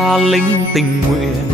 là lính tình nguyện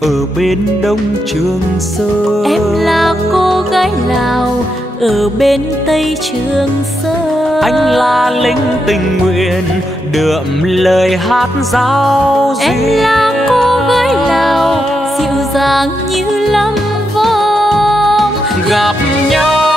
ở bên đông trường sơn em là cô gái lào ở bên tây trường sơn anh là lính tình nguyện đượm lời hát giao duyên. Em là cô gái lào dịu dàng như lâm vong. Gặp nhau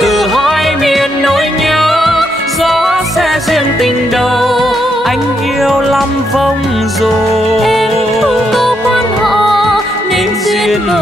từ hai miền nỗi nhớ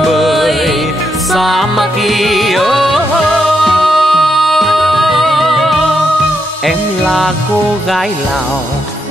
bởi xa mà kỳ em là cô gái lào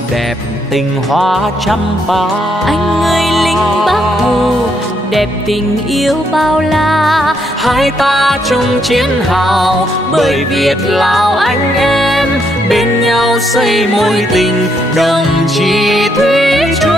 đẹp tình hoa trăm ba. Anh người lính bắc hồ đẹp tình yêu bao la. Hai ta chung chiến hào bởi việt lào anh em. Bên nhau xây mối tình đồng chí thủy chung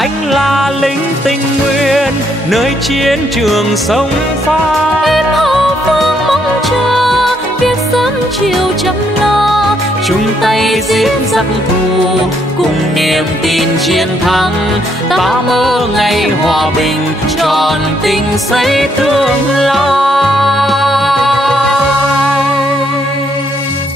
anh là lính tình nguyện, nơi chiến trường sông pha. Em hô phương mong chờ việc sớm chiều chăm lo. Chung tay giết giặc thù, cùng niềm tin chiến thắng. Ta mơ ngày hòa bình, tròn tình xây tương lai.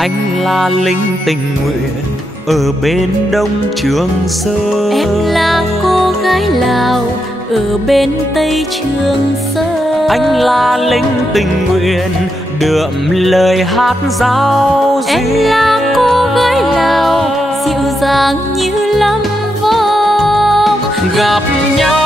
Anh là lính tình nguyện ở bên đông trường sơn. Em là cô gái lào ở bên tây trường sơn. Anh là lính tình nguyện đượm lời hát giao duyên. Em là cô gái lào dịu dàng như lâm vong. Gặp nhau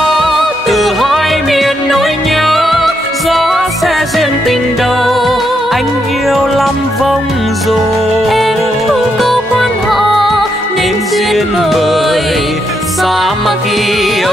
lâm vong rồi. Em không có quan họ nên duyên bởi xa mà kỳ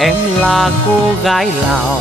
em là cô gái lào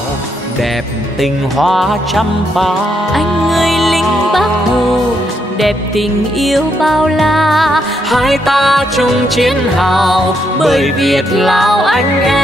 đẹp tình hoa trăm ba. Anh người lính bắc hồ đẹp tình yêu bao la. Hai ta chung chiến hào bởi việt lào anh em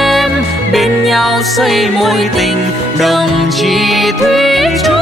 xây mối tình đồng chí thủy chung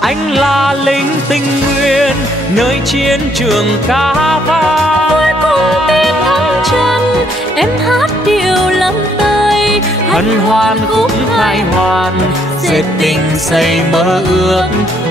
anh là lính tình nguyện nơi chiến trường ca vang cuối cùng tên thăng trần em hát điệu lâm tây hân hoan khúc khai hoàn dệt tình xây mơ ước.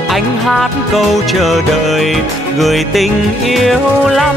anh hát câu chờ đợi gửi tình yêu lắm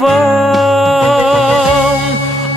vâng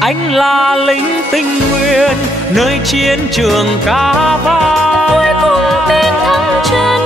anh là lính tình nguyện nơi chiến trường ca vang cuối cùng tên thăng trần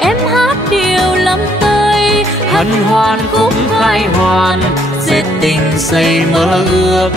em hát điệu lâm tây hân hoan khúc khai hoàn dệt tình xây mơ ước.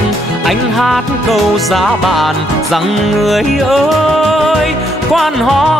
Anh hát câu giá bạn rằng người ơi quan họ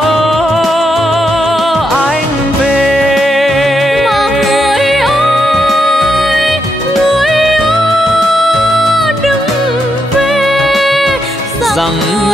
ơi